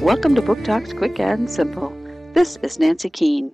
Welcome to Book Talks Quick and Simple. This is Nancy Keene.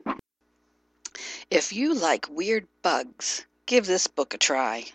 If you like weird bugs, give this book a try.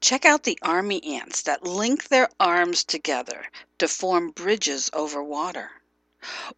Check out the army ants that link their arms together to form bridges over water.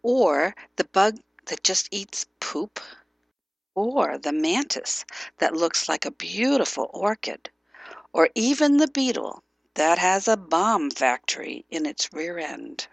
Or the bug that just eats poop. Or the mantis that looks like a beautiful orchid. Or even the beetle that has a bomb factory in its rear end.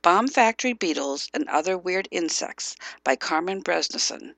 Bomb Factory Beetles and Other Weird Insects by Carmen Bredeson.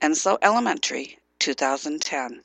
Enslow Elementary, 2010.